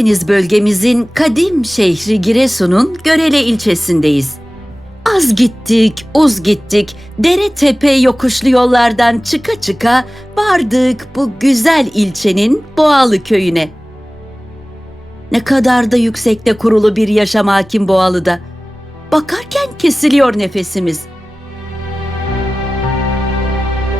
Karadeniz bölgemizin kadim şehri Giresun'un Görele ilçesindeyiz. Az gittik, uz gittik, dere tepe yokuşlu yollardan çıka çıka vardık bu güzel ilçenin Boğalı köyüne. Ne kadar da yüksekte kurulu bir yaşam hakim Boğalı'da. Bakarken kesiliyor nefesimiz.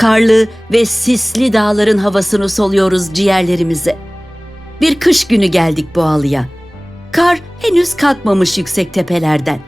Karlı ve sisli dağların havasını soluyoruz ciğerlerimize. Bir kış günü geldik Boğalı'ya. Kar henüz kalkmamış yüksek tepelerden.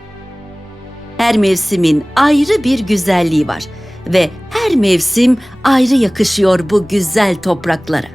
Her mevsimin ayrı bir güzelliği var ve her mevsim ayrı yakışıyor bu güzel topraklara.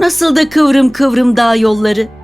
Nasıl da kıvrım kıvrım dağ yolları.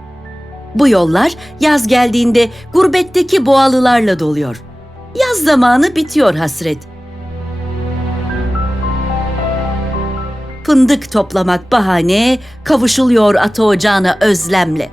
Bu yollar yaz geldiğinde gurbetteki boğalılarla doluyor. Yaz zamanı bitiyor hasret. Fındık toplamak bahane, kavuşuluyor ata ocağına özlemle.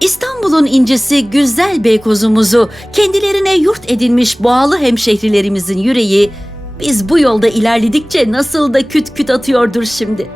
İstanbul'un incisi güzel Beykoz'umuzu kendilerine yurt edinmiş boğalı hemşehrilerimizin yüreği biz bu yolda ilerledikçe nasıl da küt küt atıyordur şimdi.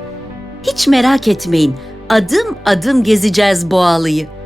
Hiç merak etmeyin, adım adım gezeceğiz Boğalı'yı.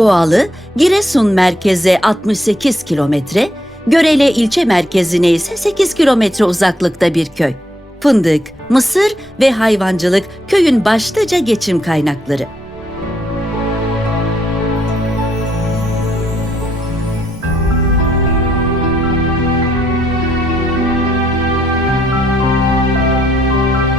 Boğalı, Giresun merkeze 68 kilometre, Görele ilçe merkezine ise 8 kilometre uzaklıkta bir köy. Fındık, mısır ve hayvancılık köyün başlıca geçim kaynakları.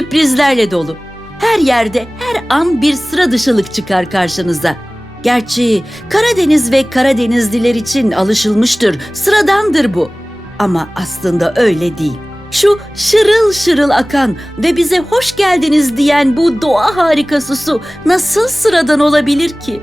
Sürprizlerle dolu. Her yerde her an bir sıra dışılık çıkar karşınıza. Gerçi Karadeniz ve Karadenizliler için alışılmıştır, sıradandır bu. Ama aslında öyle değil. Şu şırıl şırıl akan ve bize hoş geldiniz diyen bu doğa harikası su nasıl sıradan olabilir ki?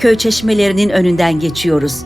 Köy çeşmelerinin önünden geçiyoruz.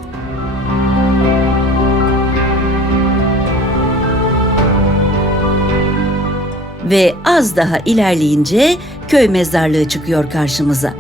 Ve az daha ilerleyince köy mezarlığı çıkıyor karşımıza.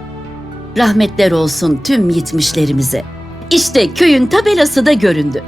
Rahmetler olsun tüm yitmişlerimize. İşte köyün tabelası da göründü.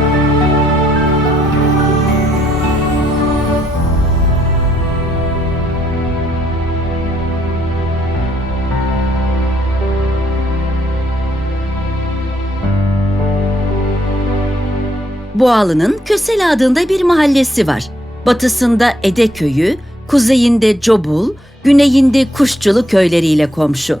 Boğalı'nın Kösel adında bir mahallesi var. Batısında Ede köyü, kuzeyinde Cobul, güneyinde Kuşçulu köyleriyle komşu.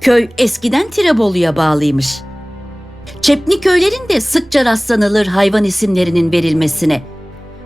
Köy eskiden Tirebolu'ya bağlıymış. Çepni köylerinde sıkça rastlanılır hayvan isimlerinin verilmesine.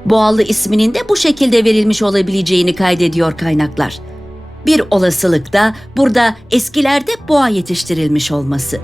Boğalı isminin de bu şekilde verilmiş olabileceğini kaydediyor kaynaklar. Bir olasılık da burada eskilerde boğa yetiştirilmiş olması.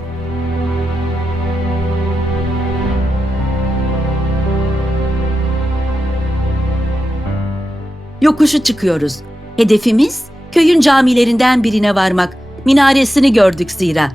Yokuşu çıkıyoruz. Hedefimiz köyün camilerinden birine varmak. Minaresini gördük zira.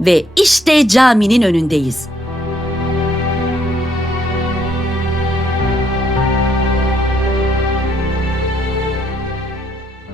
Ve işte caminin önündeyiz.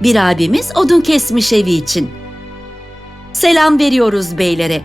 Bir abimiz odun kesmiş evi için. Selam veriyoruz beylere.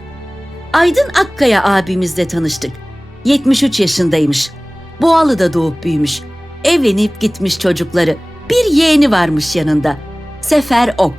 Aydın Akkaya abimizle tanıştık. 73 yaşındaymış. Boğalı'da doğup büyümüş. Evlenip gitmiş çocukları. Bir yeğeni varmış yanında. Sefer Ok.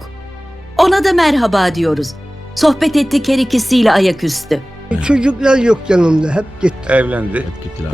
Ona da merhaba diyoruz. Sohbet ettik her ikisiyle ayaküstü. Çocuklar yok yanımda hep gitti. Evlendi. Hep gittiler.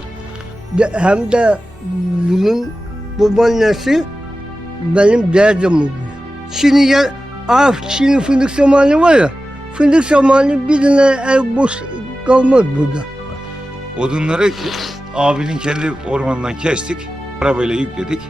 De- hem de bunun babaannesi benim derdim oluyor. Şimdi ya af şimdi fındık zamanı var ya fındık zamanı bir tane ev boş kalmaz burada. Odunları abinin kendi ormanından kestik. Arabayla yükledik.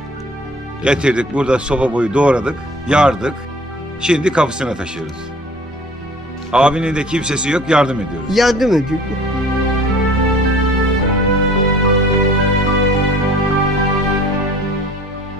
Getirdik burada soba boyu doğradık. Yardık. Şimdi kapısına taşıyoruz. Abinin de kimsesi yok yardım ediyoruz. Yardım ediyor.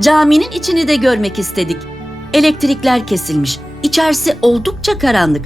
Caminin içini de görmek istedik. Elektrikler kesilmiş. İçerisi oldukça karanlık.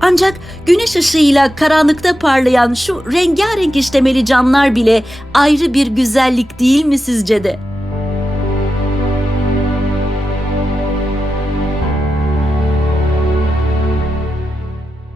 Ancak güneş ışığıyla karanlıkta parlayan şu rengarenk işlemeli camlar bile ayrı bir güzellik değil mi sizce de?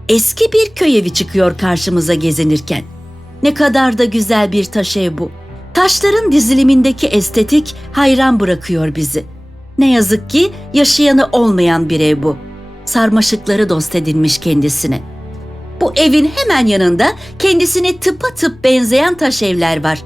Eski bir köy evi çıkıyor karşımıza gezinirken. Ne kadar da güzel bir taş ev bu. Taşların dizilimindeki estetik hayran bırakıyor bizi. Ne yazık ki yaşayanı olmayan bir ev bu. Sarmaşıkları dost edinmiş kendisine. Bu evin hemen yanında kendisine tıpatıp benzeyen taş evler var.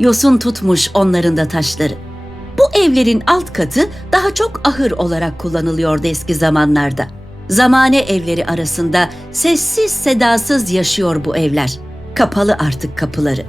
Yosun tutmuş onların da taşları. Bu evlerin alt katı daha çok ahır olarak kullanılıyordu eski zamanlarda. Zamane evleri arasında sessiz sedasız yaşıyor bu evler. Kapalı artık kapıları.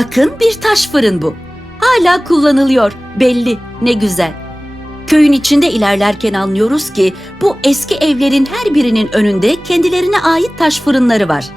Bakın bir taş fırın bu. Hala kullanılıyor. Belli. Ne güzel. Köyün içinde ilerlerken anlıyoruz ki bu eski evlerin her birinin önünde kendilerine ait taş fırınları var.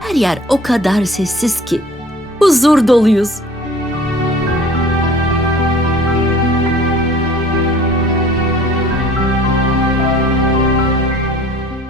Her yer o kadar sessiz ki. Huzur doluyuz.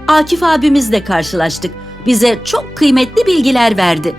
Akif abimizle karşılaştık. Bize çok kıymetli bilgiler verdi.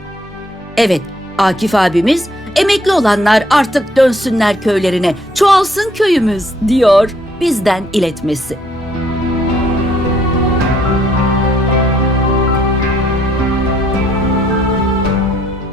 Evet, Akif abimiz emekli olanlar artık dönsünler köylerine, çoğalsın köyümüz diyor bizden iletmesi.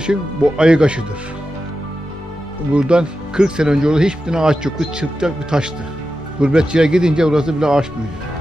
Şimdi bu ayı aşıdır. Buradan 40 sene önce orada hiçbir tane ağaç yoktu. Çıplak bir taştı. Gurbetçiye gidince orası bile ağaç büyüdü.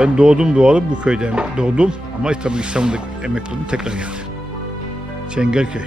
Ben doğdum doğalı bu köyde doğdum ama tabii İstanbul'da emekli oldum tekrar geldim. Çengelköy.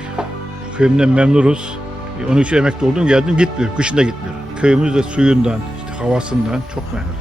Köyümden memnunuz. 13 emekli oldum geldim gitmiyorum. Kışın da gitmiyorum. Köyümüz de suyundan, işte havasından çok memnunum.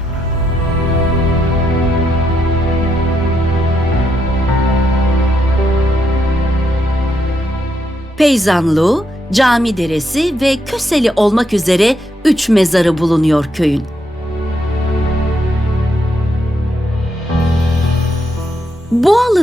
Peyzanlu, Cami Deresi ve Köseli olmak üzere üç mezarı bulunuyor köyün.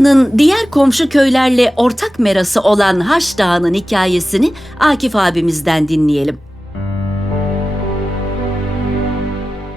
Boğalı'nın diğer komşu köylerle ortak merası olan Haş Dağı'nın hikayesini Akif abimizden dinleyelim.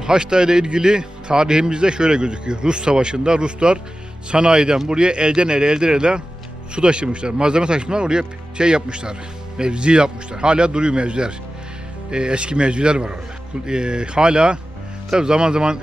Haçta ile ilgili tarihimizde şöyle gözüküyor. Rus savaşında Ruslar sanayiden buraya elden ele elden ele su taşımışlar. Malzeme taşımışlar oraya şey yapmışlar. Mevzi yapmışlar. Hala duruyor mevziler. Ee, eski mevziler var orada. Ee, hala tabii zaman zaman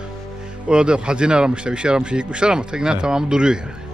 orada hazine aramışlar, bir şey aramışlar, yıkmışlar ama yine Evet. tamamı duruyor yani.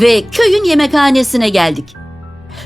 Ve köyün yemekhanesine geldik.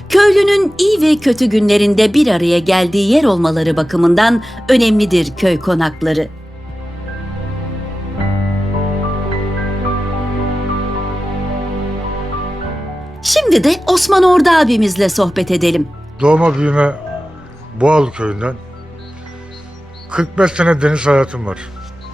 Köylünün iyi ve kötü günlerinde bir araya geldiği yer olmaları bakımından önemlidir köy konakları. Şimdi de Osman Orda abimizle sohbet edelim. Doğma büyüme Boğalı köyünden. 45 sene deniz hayatım var.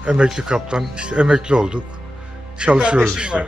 Emekli kaptan, işte emekli olduk. Çalışıyoruz işte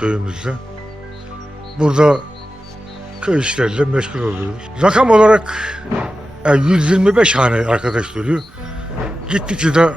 köyümüzde. Burada köy işleriyle meşgul oluyoruz. Rakam olarak e, 125 hane arkadaş söylüyor. Gittikçe de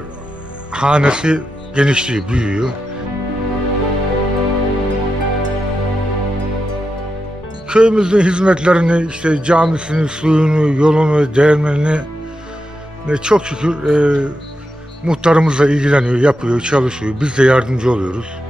hanesi genişliyor, büyüyor. Köyümüzün hizmetlerini, işte camisini, suyunu, yolunu, değirmenini ve çok şükür e, muhtarımızla ilgileniyor, yapıyor, çalışıyor. Biz de yardımcı oluyoruz.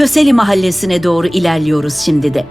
Köseli mahallesine doğru ilerliyoruz şimdi de.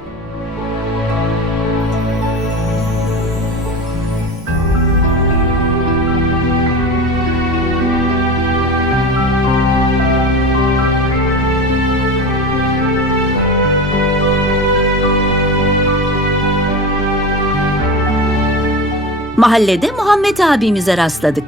Mahallede Muhammed abimize rastladık.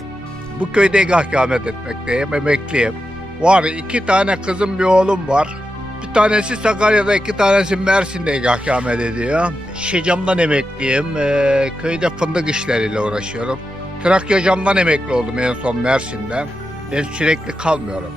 Bu köyde ikamet etmekteyim, emekliyim. Var iki tane kızım bir oğlum var. Bir tanesi Sakarya'da, iki tanesi Mersin'de ikamet ediyor. Şecam'dan emekliyim. Ee, köyde fındık işleriyle uğraşıyorum. Trakya camdan emekli oldum en son Mersin'den. Ben sürekli kalmıyorum.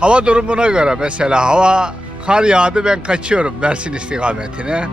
Hava durumuna göre mesela hava kar yağdı ben kaçıyorum Mersin istikametine.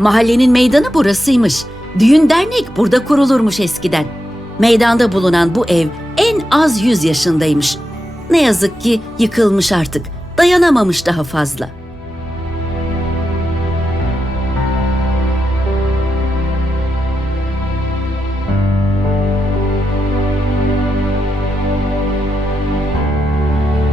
Mahallenin meydanı burasıymış. Düğün dernek burada kurulurmuş eskiden. Meydanda bulunan bu ev en az 100 yaşındaymış. Ne yazık ki yıkılmış artık. Dayanamamış daha fazla.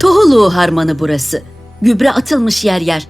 Tohuluğu harmanı burası. Gübre atılmış yer yer.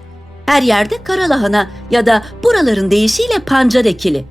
Her yerde karalahana ya da buraların deyişiyle pancar ekili.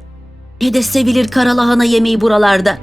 Ne de sevilir karalahana yemeği buralarda.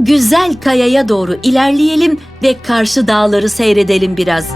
Güzel kayaya doğru ilerleyelim ve karşı dağları seyredelim biraz.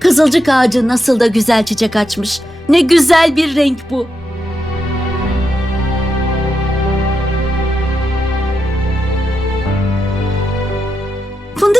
Kızılcık ağacı nasıl da güzel çiçek açmış. Ne güzel bir renk bu.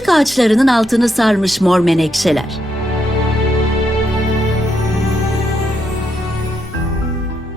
Fındık ağaçlarının altını sarmış mor menekşeler.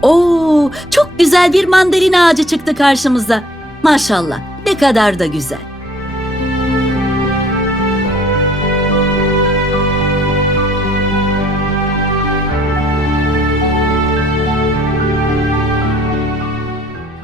Oo, çok güzel bir mandalina ağacı çıktı karşımıza. Maşallah, ne kadar da güzel.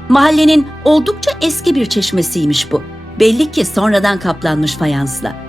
Mahallenin oldukça eski bir çeşmesiymiş bu. Belli ki sonradan kaplanmış fayansla.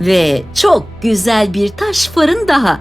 Ve çok güzel bir taş fırın daha.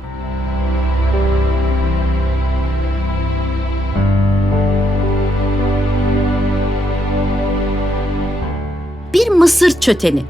Bir mısır çöteni.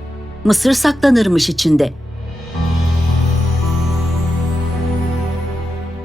Mısır saklanırmış içinde.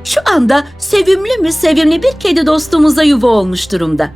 Şu anda sevimli mi sevimli bir kedi dostumuza yuva olmuş durumda.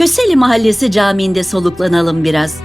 Köseli Mahallesi Camii'nde soluklanalım biraz.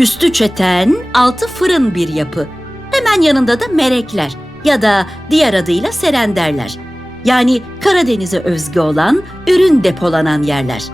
Üstü çeten, altı fırın bir yapı. Hemen yanında da merekler ya da diğer adıyla serenderler. Yani Karadeniz'e özgü olan, ürün depolanan yerler.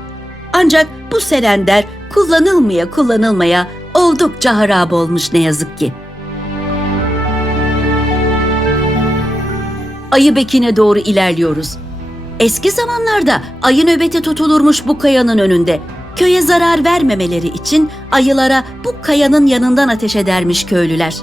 Ancak bu serender kullanılmaya kullanılmaya oldukça harap olmuş ne yazık ki. Ayı Bekin'e doğru ilerliyoruz. Eski zamanlarda ayı nöbeti tutulurmuş bu kayanın önünde. Köye zarar vermemeleri için ayılara bu kayanın yanından ateş edermiş köylüler.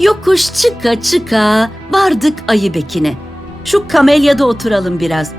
Yokuş çıka çıka vardık Ayı Bekin'e. Şu kamelyada oturalım biraz.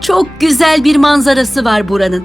Çok güzel bir manzarası var buranın.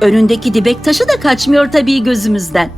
Önündeki dibek taşı da kaçmıyor tabii gözümüzden.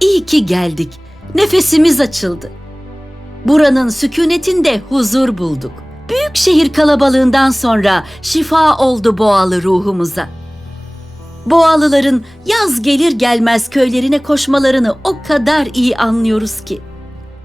İyi ki geldik. Nefesimiz açıldı. Buranın sükunetinde huzur bulduk. Büyük şehir kalabalığından sonra şifa oldu Boğalı ruhumuza. Boğalıların yaz gelir gelmez köylerine koşmalarını o kadar iyi anlıyoruz ki.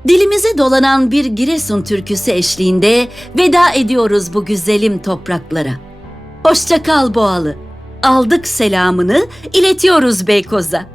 Dilimize dolanan bir Giresun türküsü eşliğinde veda ediyoruz bu güzelim topraklara. Hoşça kal Boğalı. Aldık selamını, iletiyoruz Beykoz'a.